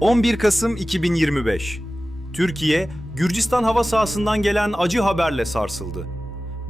11 Kasım 2025. Türkiye, Gürcistan hava sahasından gelen acı haberle sarsıldı.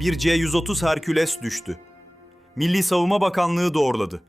Bir C-130 Herküles düştü. Milli Savunma Bakanlığı doğruladı.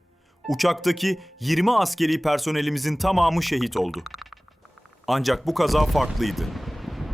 Uçaktaki 20 askeri personelimizin tamamı şehit oldu. Ancak bu kaza farklıydı.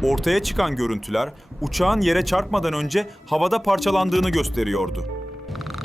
Ortaya çıkan görüntüler uçağın yere çarpmadan önce havada parçalandığını gösteriyordu.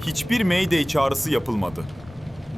Hiçbir Mayday çağrısı yapılmadı.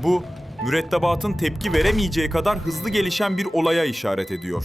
Bu, mürettebatın tepki veremeyeceği kadar hızlı gelişen bir olaya işaret ediyor.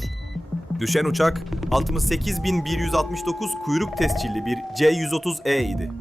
Düşen uçak 68.169 kuyruk tescilli bir C-130E idi.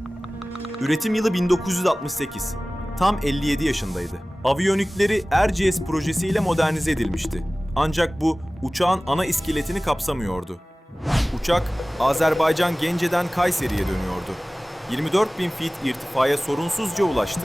Üretim yılı 1968. Tam 57 yaşındaydı. Aviyonikleri Erciyes projesiyle modernize edilmişti. Ancak bu uçağın ana iskeletini kapsamıyordu. Uçak Azerbaycan Gence'den Kayseri'ye dönüyordu. 24 bin feet irtifaya sorunsuzca ulaştı.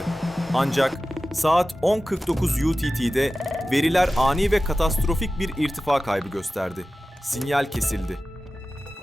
Ancak saat 10.49 UTT'de veriler ani ve katastrofik bir irtifa kaybı gösterdi. Sinyal kesildi.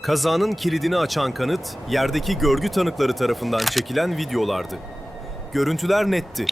Kazanın kilidini açan kanıt, yerdeki görgü tanıkları tarafından çekilen videolardı. Görüntüler netti.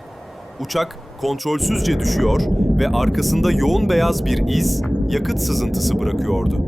Uçak kontrolsüzce düşüyor ve arkasında yoğun beyaz bir iz, yakıt sızıntısı bırakıyordu.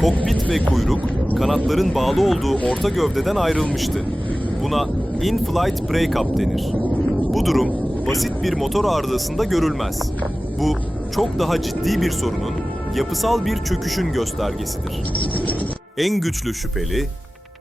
Kokpit ve kuyruk, kanatların bağlı olduğu orta gövdeden ayrılmıştı. Buna in-flight breakup denir. Bu durum basit bir motor arızasında görülmez. Bu çok daha ciddi bir sorunun, yapısal bir çöküşün göstergesidir. En güçlü şüpheli,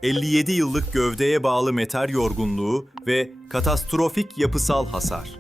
57 yıllık gövdeye bağlı metal yorgunluğu ve katastrofik yapısal hasar.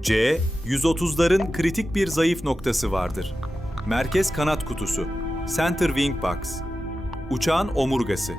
C, 130'ların kritik bir zayıf noktası vardır. Merkez kanat kutusu, Center Wing Box. Uçağın omurgası.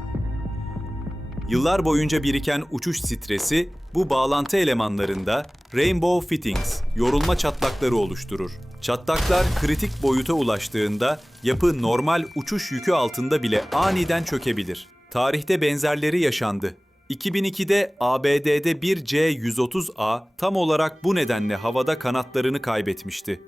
Yıllar boyunca biriken uçuş stresi bu bağlantı elemanlarında rainbow fittings, yorulma çatlakları oluşturur. Çatlaklar kritik boyuta ulaştığında yapı normal uçuş yükü altında bile aniden çökebilir. Tarihte benzerleri yaşandı. 2002'de ABD'de bir C-130A tam olarak bu nedenle havada kanatlarını kaybetmişti.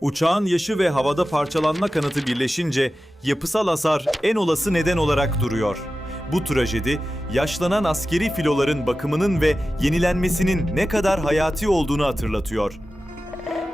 Uçağın yaşı ve havada parçalanma kanıtı birleşince yapısal hasar en olası neden olarak duruyor. Bu trajedi yaşlanan askeri filoların bakımının ve yenilenmesinin ne kadar hayati olduğunu hatırlatıyor.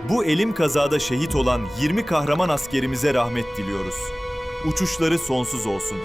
Bu elim kazada şehit olan 20 kahraman askerimize rahmet diliyoruz. Uçuşları sonsuz olsun.